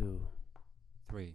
two, three,